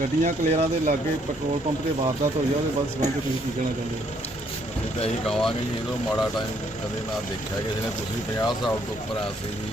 ਗੱਡੀਆਂ ਕਲੇਰਾਂ ਦੇ ਲਾਗੇ ਪੈਟਰੋਲ ਪੰਪ ਤੇ ਵਾਰਦਾਤ ਹੋਈ ਆ, ਉਹਦੇ ਬਾਅਦ ਸੰਬੰਧ ਤੁਸੀਂ ਕੀ ਕਹਿਣਾ ਚਾਹੁੰਦੇ ਹੋ? ਇਹ ਤਾਂ ਇਹੀ ਕਹਾਂਗੇ ਜੀ ਇਹਦੋਂ ਮਾੜਾ ਟਾਈਮ ਕਦੇ ਨਾ ਦੇਖਿਆ ਕਿਸੇ ਨੇ, ਤੁਸੀਂ 50 ਸਾਲ ਤੋਂ ਉੱਪਰ ਆ ਸੀ ਜੀ।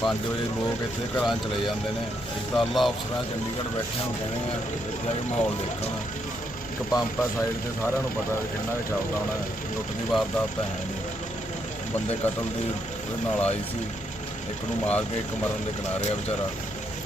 5 ਵਜੇ ਲੋਕ ਇੱਥੇ ਘਰਾਂ ਚਲੇ ਜਾਂਦੇ ਨੇ। ਇੱਦਾਂ ਅੱਲਾ ਅਫਸਰਾਂ ਚੰਡੀਗੜ੍ਹ ਬੈਠਿਆਂ ਨੂੰ ਕਹਿੰਦੇ ਆ, ਇੱਥੇ ਆ ਕੇ ਮਾਹੌਲ ਦੇਖਣ ਇੱਕ ਪੰਪ ਆ ਸਾਈਡ ਤੇ, ਸਾਰਿਆਂ ਨੂੰ ਪਤਾ ਵੀ ਕਿੰਨਾ ਕੁ ਚੱਲਦਾ ਹੋਣਾ। ਲੁੱਟ ਦੀ ਵਾਰਦਾਤ ਤਾਂ ਹੈ ਨਹੀਂ। ਬੰਦੇ ਕਤਲ ਦੀ ਉਹਦੇ ਨਾਲ ਆਈ ਸੀ। ਇੱਕ ਨੂੰ ਮਾਰ ਕੇ, ਇੱਕ ਮਰਨ ਦੇ ਕਿਨਾਰੇ ਆ ਵਿਚਾਰਾ।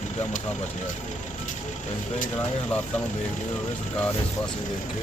ਦੂਜਾ ਮਸਾਂ ਬਚ ਗਿਆ। ਇਸ ਤਰ੍ਹਾਂ ਹੀ ਕਰਾਂਗੇ ਹਾਲਾਤਾਂ ਨੂੰ ਦੇਖਦੇ ਹੋਏ ਸਰਕਾਰ ਇਸ ਪਾਸੇ ਦੇਖੇ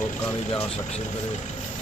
ਲੋਕਾਂ ਦੀ ਜਾਨ ਸੁਰੱਖਿਅਤ ਕਰੇ।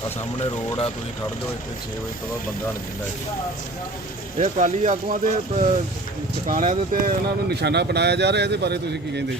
ਆ ਸਾਹਮਣੇ ਰੋਡ ਆ ਤੁਸੀਂ ਖੜ ਜਾਓ ਇੱਥੇ 6 ਵਜੇ ਤੋਂ ਬਾਅਦ ਬੰਦਾ ਨਹੀਂ ਇੱਥੇ। ਇਹ ਅਕਾਲੀ ਆਗੂਆਂ ਦੇ ਟਿਕਾਣਿਆਂ ਦੇ ਉੱਤੇ ਉਹਨਾਂ ਨੂੰ ਨਿਸ਼ਾਨਾ ਬਣਾਇਆ ਜਾ ਰਿਹਾ ਇਹਦੇ ਬਾਰੇ ਤੁਸੀਂ ਕੀ ਕਹਿੰਦੇ?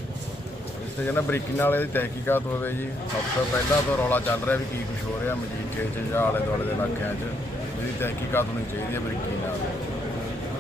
ਇਸ ਤੇ ਜਨਾ ਬਰੀਕੀ ਨਾਲ ਇਹਦੀ ਤਹਿਕੀਕਾਤ ਹੋਵੇ ਜੀ। ਸਭ ਤੋਂ ਪਹਿਲਾਂ ਤੋਂ ਰੌਲਾ ਚੱਲ ਰਿਹਾ ਵੀ ਕੀ ਕੁਝ ਹੋ ਰਿਹਾ ਮਜੀਠੇ ਚ ਜਾਂ ਆਲੇ ਦੁਆਲੇ ਦੇ ਇਲਾਕਿਆਂ 'ਚ। ਇਹਦੀ ਤਹਿਕੀਕਾਤ ਹੋਣੀ ਚਾਹੀਦੀ ਹੈ ਬਰੀਕੀ ਨਾਲ।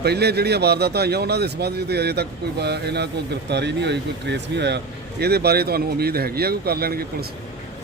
ਪਹਿਲੇ ਜਿਹੜੀਆਂ ਵਾਰਦਾਤਾਂ ਹੋਈਆਂ ਉਹਨਾਂ ਦੇ ਸੰਬੰਧ ਵਿੱਚ ਤੇ ਅਜੇ ਤੱਕ ਕੋਈ ਇਹਨਾਂ ਕੋਲ ਗ੍ਰਿਫਤਾਰੀ ਨਹੀਂ ਹੋਈ ਕੋਈ ਟ੍ਰੇਸ ਨਹੀਂ ਹੋਇਆ। ਇਹਦੇ ਬਾਰੇ ਤੁਹਾਨੂੰ ਉਮੀਦ ਹੈਗੀ ਆ ਕਿ ਕਰ ਲੈਣਗੇ ਪੁਲਿਸ?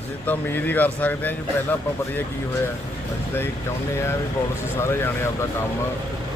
ਜੇ ਤਾਂ ਉਮੀਦ ਹੀ ਕਰ ਸਕਦੇ ਹਾਂ ਜੀ ਪਹਿਲਾਂ ਆਪਾਂ ਪਤਾ ਕੀ ਹੋਇਆ। ਅਸੀਂ ਤਾਂ ਇਹ ਚਾਹੁੰਦੇ ਆ ਵੀ ਪੁਲਿਸ ਸਾਰੇ ਜਾਣੇ ਆਪਦਾ ਕੰਮ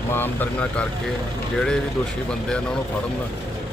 ਇਮਾਨਦਾਰੀ ਨਾਲ ਕਰਕੇ ਜਿਹੜੇ ਵੀ ਦੋਸ਼ੀ ਬੰਦੇ ਆ ਉਹਨਾਂ ਨੂੰ ਫੜਨ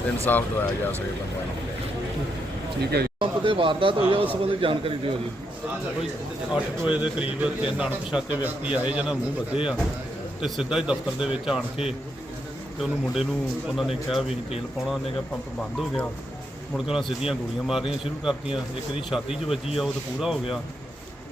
ਤੇ ਇਨਸਾਫ ਦਿਵਾਇਆ ਜਾ ਸਕੇ ਬੰਦਿਆਂ ਨੂੰ। ਠੀਕ ਹੈ ਜੀ। ਪੰਪ ਤੇ ਵਾਰਦਾਤ ਹੋਈ ਆ ਉਸ ਸੰਬੰਧੀ ਜਾਣਕਾਰੀ ਦਿਓ ਜੀ। ਕੋਈ 8 ਵਜੇ ਦੇ ਕਰੀਬ ਤਿੰਨ ਅਣਪਛਾਤੇ ਵਿਅਕਤੀ ਆਏ ਜਿਹਨਾਂ ਮੂੰਹ ਬੱਧੇ ਆ। ਤੇ ਸਿੱਧਾ ਹੀ ਦਫ਼ਤਰ ਦੇ ਵਿੱਚ ਆਣ ਕੇ ਤੇ ਉਹਨੂੰ ਮੁੰਡੇ ਨੂੰ ਉਹਨਾਂ ਨੇ ਕਿਹਾ ਵੀ ਅਸੀਂ ਤੇਲ ਪਾਉਣਾ ਉਹਨੇ ਕਿਹਾ ਪੰਪ ਬੰਦ ਹੋ ਗਿਆ। ਮੁੜ ਕੇ ਉਹਨਾਂ ਸਿੱਧੀਆਂ ਗੋਲੀਆਂ ਮਾਰਨੀਆਂ ਸ਼ੁਰੂ ਕਰਤੀਆਂ। ਇੱਕ ਦੀ ਛਾਤੀ 'ਚ ਵੱਜੀ ਆ ਉਹ ਤਾਂ ਪੂਰਾ ਹੋ ਗਿਆ।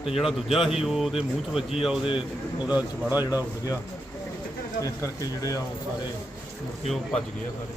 ਤੇ ਜਿਹੜਾ ਦੂਜਾ ਸੀ ਉਹ ਉਹਦੇ ਮੂੰਹ 'ਚ ਵੱਜੀ ਆ ਉਹਦੇ ਉਹਦਾ ਚਵਾੜਾ ਜਿਹੜਾ ਉੱਡ ਗਿਆ। ਇਸ ਕਰਕੇ ਜਿਹੜੇ ਆ ਉਹ ਸਾਰੇ ਮੁੜ ਕੇ ਉਹ ਭੱਜ ਗਏ ਆ ਸਾਰੇ।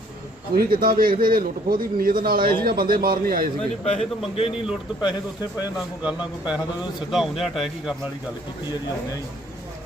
ਤੁਸੀਂ ਕਿੱਦਾਂ ਵੇਖਦੇ ਜੇ ਲੁੱਟਖੋ ਦੀ ਨੀਅਤ ਨਾਲ ਆਏ ਸੀ ਜਾਂ ਬੰਦੇ ਮਾਰਨ ਨਹੀਂ ਆਏ ਸੀਗੇ? ਨਹੀਂ ਪੈਸੇ ਤਾਂ ਮੰਗੇ ਹੀ ਨਹੀਂ। ਲੁੱਟ ਤੇ ਪੈਸੇ ਤਾਂ ਉੱਥੇ ਪਏ ਨਾ ਕੋਈ ਗੱਲ ਨਾ ਕੋਈ ਪੈਸਾ ਤਾਂ ਸਿੱਧਾ ਆਉਂਦਿਆਂ ਅਟੈਕ ਹੀ ਕਰਨ ਵਾਲੀ ਗੱਲ ਕੀਤੀ ਹੈ ਜੀ ਆਉਂਦਿਆਂ ਹੀ।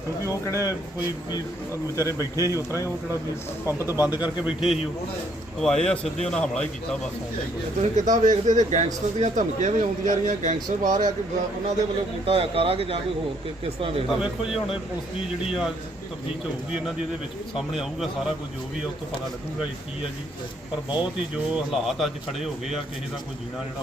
ਕਿਉਂਕਿ ਉਹ ਕਿਹੜੇ ਕੋਈ ਵੀ ਵਿਚਾਰੇ ਬੈਠੇ ਸੀ ਉਤਰਾ ਹੀ ਉਹ ਕਿਹੜਾ ਵੀ ਪੰਪ ਤੋਂ ਬੰਦ ਕਰਕੇ ਬੈਠੇ ਸੀ ਉਹ। ਉਹ ਆਏ ਆ ਸਿੱਧੇ ਉਹਨਾਂ ਹਮਲਾ ਹੀ ਕੀਤਾ ਬਸ ਆਉਂਦੇ ਹੀ ਤੁਸੀਂ ਕਿੱਦਾਂ ਵੇਖਦੇ ਜੇ ਗੈਂਗਸਟਰ ਦੀਆਂ ਧਮਕੀਆਂ ਵੀ ਆਉਂਦੀਆਂ ਰਹੀਆਂ ਗੈਂਗਸਟਰ ਬਾਹਰ ਆ ਕੇ ਉਹਨਾਂ ਦੇ ਵੱਲੋਂ ਕੀਤਾ ਹੋਇਆ ਕਰਾਂਗੇ ਜਾਂ ਕੋਈ ਹੋਰ ਕਿ- ਕਿਸ ਤਰ੍ਹਾਂ ਤਾਂ ਵੇਖਦੇ ਵੇਖੋ ਜੀ ਹੁਣ ਇਹ ਪੁਲਿਸ ਦੀ ਜਿਹੜੀ ਆ ਤਫਤੀਸ਼ ਹੋਊਗੀ ਇਹਨਾਂ ਦੀ ਇਹਦੇ ਵਿੱਚ ਸਾਹਮਣੇ ਆਊਗਾ ਸਾਰਾ ਕੁਝ ਜੋ ਵੀ ਆ ਉਸ ਤੋਂ ਪਤਾ ਲੱਗੂਗਾ ਜੀ ਕੀ ਆ ਜੀ। ਪਰ ਬਹੁਤ ਹੀ ਜੋ ਹਾਲਾਤ ਅੱਜ ਖੜੇ ਹੋ ਗਏ ਆ ਕਿਸੇ ਦਾ ਕੋਈ ਜੀਣਾ ਜਿਹੜਾ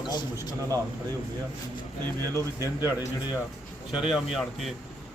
ਬਹੁਤ ਮੁਸ਼ਕਲ ਹਾਲਾਤ ਖੜੇ ਹੋ ਗਏ ਆ। ਤੇ ਵੇਖ ਲਓ ਵੀ ਦਿਨ ਦਿਹਾੜੇ ਜਿਹੜੇ ਆ ਸ਼ਰੇਆਮ ਹੀ ਆਣ ਕੇ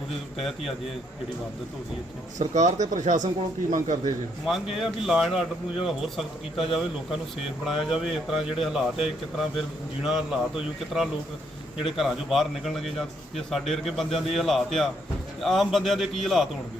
ਉਹਦੇ ਤਹਿਤ ਹੀ ਅੱਜ ਇਹ ਜਿਹੜੀ ਵਾਰਦਾਤ ਹੋ ਗਈ ਇੱਥੇ। ਸਰਕਾਰ ਤੇ ਪ੍ਰਸ਼ਾਸਨ ਕੋਲੋਂ ਕੀ ਮੰਗ ਕਰਦੇ ਜੀ? ਮੰਗ ਇਹ ਆ ਵੀ ਲਾਅ ਐਂਡ ਆਰਡਰ ਨੂੰ ਜਿਹੜਾ ਹੋਰ ਸਖਤ ਕੀਤਾ ਜਾਵੇ ਲੋਕਾਂ ਨੂੰ ਸੇਫ ਬਣਾਇਆ ਜਾਵੇ ਇਸ ਤਰ੍ਹਾਂ ਜਿਹੜੇ ਹਾਲਾਤ ਹੈ ਕਿਸ ਤਰ੍ਹਾਂ ਫਿਰ ਜੀਣਾ ਹਾਲਾਤ ਹੋ ਜੂ ਕਿਸ ਤਰ੍ਹਾਂ ਲੋਕ ਜਿਹੜੇ ਘਰਾਂ ਚੋਂ ਬਾਹਰ ਨਿਕਲਣਗੇ ਜਾਂ ਜੇ ਸਾਡੇ ਵਰਗੇ ਬੰਦਿਆਂ ਦੇ ਹਾਲਾਤ ਆ ਤੇ ਆਮ ਬੰਦਿਆਂ ਦੇ ਕੀ ਹਾਲਾਤ ਹੋਣਗੇ?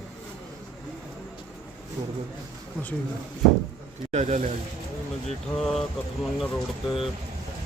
ਠੀਕ ਹੈ ਜਾ ਲਿਆ ਜੀ? ਮਜੀਠਾ ਕਥਲੰਗਾ ਰੋਡ ਤੇ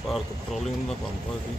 ਭਾਰਤ ਪੈਟਰੋਲੀਅਮ ਦਾ ਪੰਪ ਹੈ ਜੀ।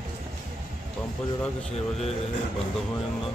ਪੰਪ ਜਿਹੜਾ ਕਿ 6 ਵਜੇ ਇਹ ਬੰਦ ਹੋ ਜਾਂਦਾ।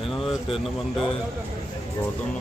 ਇਹਨਾਂ ਦੇ ਤਿੰਨ ਬੰਦੇ, ਗੌਤਮ,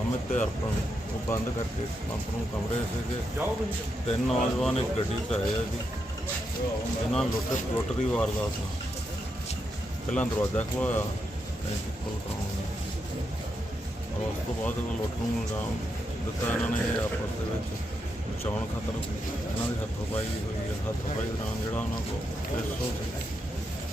ਅਮਿਤ ਤੇ ਅਰਪਣ, ਉਹ ਬੰਦ ਕਰਕੇ ਪੰਪ ਨੂੰ ਕਮਰੇ ਸੀਗੇ। ਤਿੰਨ ਨੌਜਵਾਨ ਇੱਕ ਗੱਡੀ ਤੇ ਆਏ ਆ ਜੀ। ਇਹਨਾਂ ਲੁੱਟ ਲੁੱਟ ਦੀ ਵਾਰਦਾਤ ਨਾਲ ਪਹਿਲਾਂ ਦਰਵਾਜ਼ਾ ਖੋਇਆ ਟੈਂਕੀ ਕੋਲ ਕਰਾਉਣ ਔਰ ਉਸ ਤੋਂ ਬਾਅਦ ਉਹ ਲੁੱਟ ਨੂੰ ਅੰਜਾਮ ਦਿੱਤਾ ਇਹਨਾਂ ਨੇ, ਆਪਸ ਦੇ ਵਿੱਚ ਬਚਾਉਣ ਖਾਤਰ, ਇਹਨਾਂ ਦੀ ਹੱਥੋਂ ਪਾਈ ਹੋਈ ਹੈ ਹੱਥੋਂ ਪਾਈ ਦੌਰਾਨ ਜਿਹੜਾ ਉਹਨਾਂ ਕੋਲ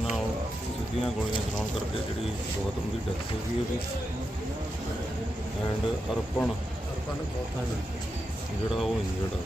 ਨਾਲ ਸਿੱਧੀਆਂ ਗੋਲੀਆਂ ਚਲਾਉਣ ਕਰਕੇ ਜਿਹੜੀ ਗੌਤਮ ਦੀ ਡੈਥ ਹੋ ਗਈ ਉਹਦੀ। ਐਂਡ ਅਰਪਣ। ਜਿਹੜਾ ਉਹ ਇੰਜਰਡ ਆ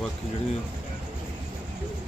ਬਾਕੀ ਜਿਹੜੀ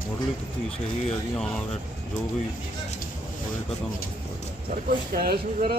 ਮੁੱਢਲੀ ਤਫਤੀਸ਼ ਇਹੀ ਹੈ ਜੀ ਆਉਣ ਵਾਲੇ ਜੋ ਵੀ ਸਰ ਕੋਈ ਕੈਸ਼ ਵਗੈਰਾ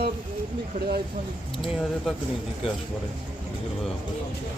ਨਹੀਂ ਖੜਿਆ ਇਥੋਂ ਨਹੀਂ ਅਜੇ ਤੱਕ ਨਹੀਂ ਜੀ ਕੈਸ਼ ਬਾਰੇ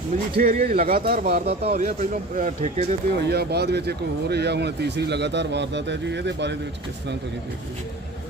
ਮਜੀਠੇ ਏਰੀਆ 'ਚ ਲਗਾਤਾਰ ਵਾਰਦਾਤਾਂ ਹੋ ਰਹੀਆਂ। ਪਹਿਲਾਂ ਅ, ਠੇਕੇ ਦੇ ਉੱਤੇ ਹੋਈ ਆ ਬਾਅਦ ਵਿੱਚ ਇੱਕ ਹੋਰ ਹੋਈ ਆ ਹੁਣ ਤੀਸਰੀ ਲਗਾਤਾਰ ਵਾਰਦਾਤ ਹੈ ਜੀ। ਇਹਦੇ ਬਾਰੇ ਦੇ ਵਿੱਚ ਕਿਸ ਤਰ੍ਹਾਂ ਤੁਸੀਂ ਦੇਖਦੇ ਹੋ?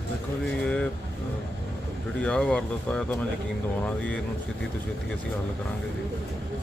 ਦੇਖੋ ਜੀ ਇਹ ਅਹ, ਜਿਹੜੀ ਆਹ ਵਾਰਦਾਤ ਆ ਇਹ ਤਾਂ ਮੈਂ ਯਕੀਨ ਦਵਾਉਣਾ ਜੀ ਇਹਨੂੰ ਛੇਤੀ ਤੋਂ ਛੇਤੀ ਅਸੀਂ ਹੱਲ ਕਰਾਂਗੇ ਜੀ।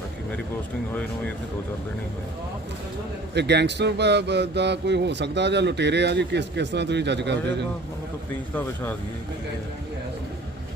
ਬਾਕੀ ਮੇਰੀ ਪੋਸਟਿੰਗ ਹੋਈ ਨੂੰ ਵੀ ਇੱਥੇ ਦੋ ਚਾਰ ਦਿਨ ਹੀ ਹੋਏ। ਇਹ ਗੈਂਗਸਟਰ ਦਾ ਕੋਈ ਹੋ ਸਕਦਾ ਜਾਂ ਲੁਟੇਰੇ ਆ ਜੀ? ਕਿਸ ਕਿਸ ਤਰ੍ਹਾਂ ਤੁਸੀਂ ਜੱਜ ਕਰਦੇ ਜੀ ਮਤਲਬ ਤਫਤੀਸ਼ ਦਾ ਵਿਸ਼ਾ ਜੀ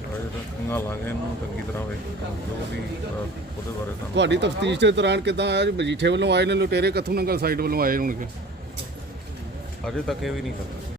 ਅਜੇ ਤੱਕ ਕੰਗਾ ਲਾਂਗੇ ਇਹਨੂੰ ਚੰਗੀ ਤਰ੍ਹਾਂ ਵੇਖ ਜੋ ਵੀ ਅਹ, ਉਹਦੇ ਬਾਰੇ ਸਾਨੂੰ ਤੁਹਾਡੀ ਤਫਤੀਸ਼ ਦੇ ਦੌਰਾਨ ਕਿਦਾਂ ਆਇਆ ਜੀ? ਮਜੀਠੇ ਵੱਲੋਂ ਆਏ ਨੇ ਲੁਟੇਰੇ? ਕਿੱਥੋਂ ਨੰਗਲ ਸਾਈਡ ਵੱਲੋਂ ਆਏ ਹੋਣਗੇ? ਅਜੇ ਤੱਕ ਇਹ ਵੀ ਨਹੀਂ ਪਤਾ।